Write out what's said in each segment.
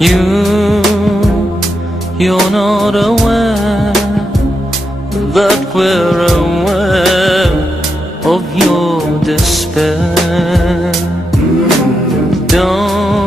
You, you're not aware that we're aware of your despair. Don't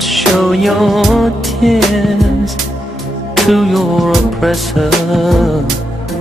show your tears to your oppressor.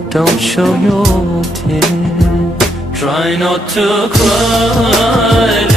Don't show your tears. Try not to cry,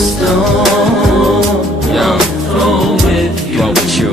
stone. Young, throw with you. Roll with you.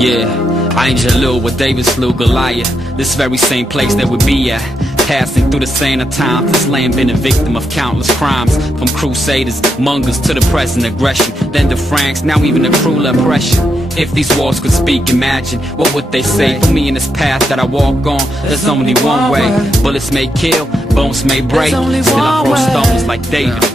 Yeah, I ain't Jalil with David slew Goliath. This very same place that we be at. Passing through the same of times, this land been a victim of countless crimes. From crusaders, Mongols to the present aggression. Then the Franks, now even the cruel oppression. If these walls could speak, imagine what would they say for me in this path that I walk on? There's only one way. Bullets may kill, bones may break. Still I throw stones like David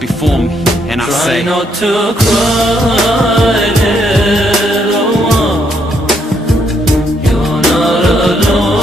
before me, and I Try say. not to cry, little one. You're not alone.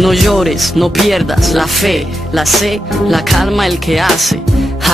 No llores, no pierdas la fe, la sé, la calma el que hace.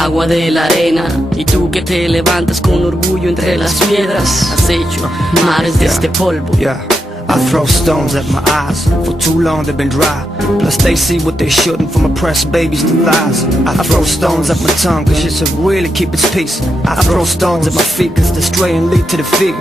Agua de la arena, y tú que te levantas con orgullo entre las piedras, has hecho mares de este polvo. Yeah. I throw stones at my eyes. For too long they've been dry. Plus they see what they shouldn't from oppressed babies to thighs. I throw stones at my tongue cause shit should really keep its peace. I throw stones at my feet cause they stray and lead to defeat.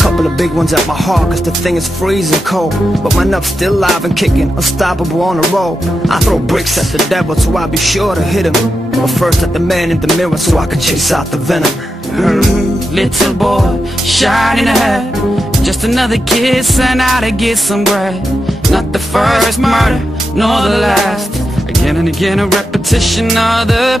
Couple of big ones at my heart cause the thing is freezing cold. But my nuts still live and kicking, unstoppable on the road. I throw bricks at the devil so I be sure to hit him. But first at the man in the mirror so I can chase out the venom. Mm-hmm. Little boy, shining ahead Just another kid sent out to get some bread. Not the first murder, nor the last. Again and again a repetition of the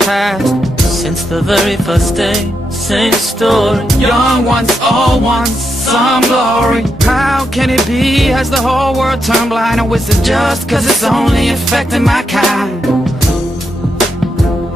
past. Since the very first day, same story. Young ones, old ones, some glory. How can it be, has the whole world turned blind? Or is it just cause it's only affecting my kind?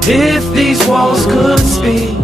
If these walls could speak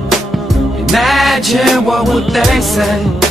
Imagine what would they say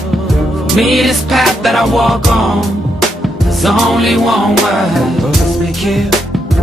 me this path that I walk on. There's only one way. Bullets may kill,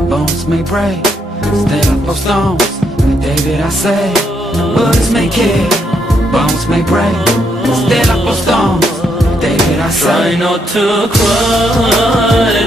bones may break. Still up stones David I say. Bullets may kill, bones may break. Still up stones David I say. Try not to cry,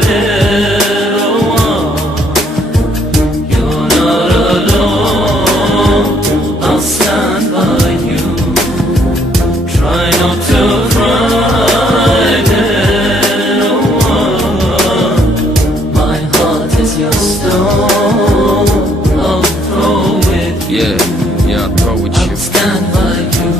with you. I'll stand by you.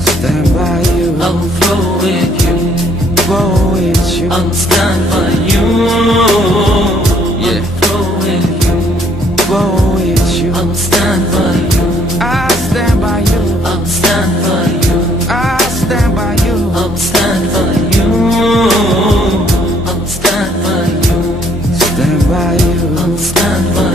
Stand by you, I'll throw with you. go with you I'll stand by you.